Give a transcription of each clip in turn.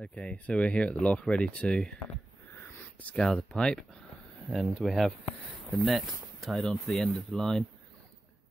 Okay, so we're here at the loch ready to scour the pipe and we have the net tied onto the end of the line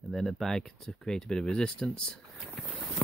and then a bag to create a bit of resistance.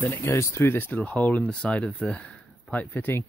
Then it goes through this little hole in the side of the pipe fitting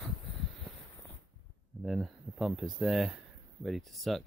and then the pump is there ready to suck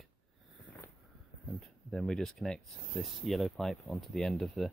and then we just connect this yellow pipe onto the end of the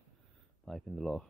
pipe in the loch.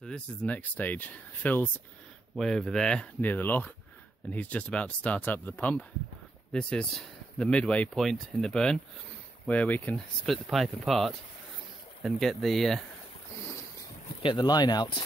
So this is the next stage. Phil's way over there near the loch and he's just about to start up the pump. This is the midway point in the burn where we can split the pipe apart and get the uh, get the line out.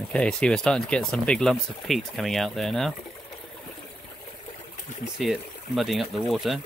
Okay, see we're starting to get some big lumps of peat coming out there now. You can see it muddying up the water.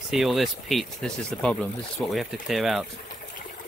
See all this peat, this is the problem, this is what we have to clear out.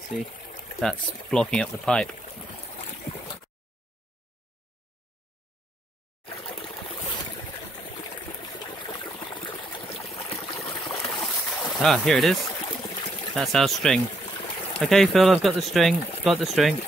See, that's blocking up the pipe. Ah, here it is. That's our string. Okay, Phil, I've got the string. Got the string.